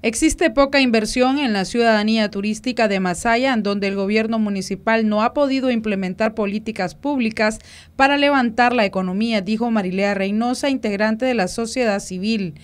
Existe poca inversión en la ciudadanía turística de Masaya, en donde el gobierno municipal no ha podido implementar políticas públicas para levantar la economía, dijo Marilea Reynosa, integrante de la sociedad civil.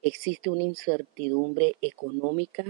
Existe una incertidumbre económica,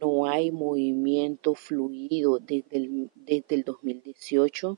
no hay movimiento fluido desde el, desde el 2018,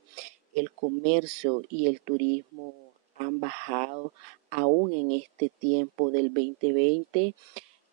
el comercio y el turismo han bajado aún en este tiempo del 2020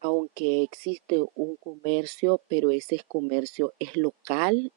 aunque existe un comercio, pero ese comercio es local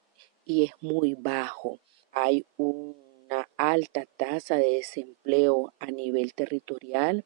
y es muy bajo. Hay una alta tasa de desempleo a nivel territorial.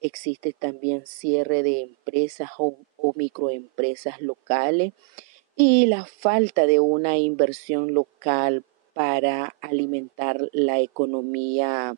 Existe también cierre de empresas o, microempresas locales y la falta de una inversión local para alimentar la economía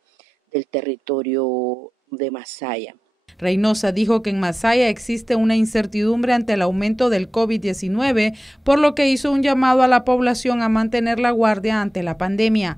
del territorio de Masaya. Reynosa dijo que en Masaya existe una incertidumbre ante el aumento del COVID-19, por lo que hizo un llamado a la población a mantener la guardia ante la pandemia.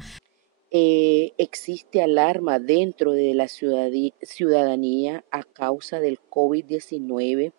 Eh, existe alarma dentro de la ciudadanía a causa del COVID-19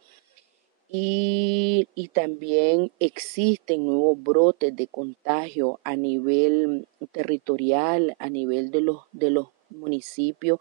y, también existen nuevos brotes de contagio a nivel territorial, a nivel de los municipios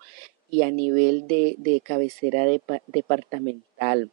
y a nivel de, cabecera departamental.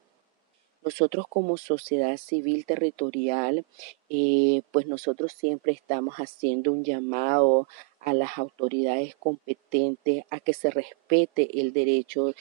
Nosotros como sociedad civil territorial, eh, pues nosotros siempre estamos haciendo un llamado a las autoridades competentes a que se respete el derecho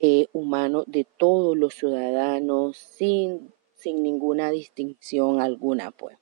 eh, humano de todos los ciudadanos sin, sin ninguna distinción alguna, pues.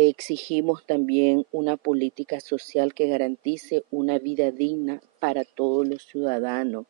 Exigimos también una política social que garantice una vida digna para todos los ciudadanos.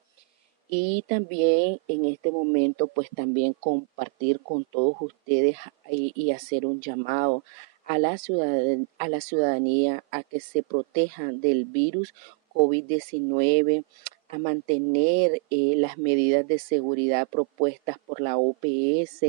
Y también en este momento, pues también compartir con todos ustedes y, hacer un llamado a la, ciudadanía, a que se protejan del virus COVID-19, a mantener eh, las medidas de seguridad propuestas por la OPS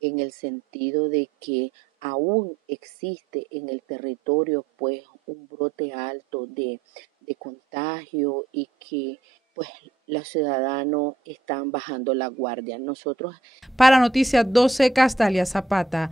en el sentido de que aún existe en el territorio pues un brote alto de, de contagio y que pues los ciudadanos están bajando la guardia. Nosotros Para Noticias 12 Castalia Zapata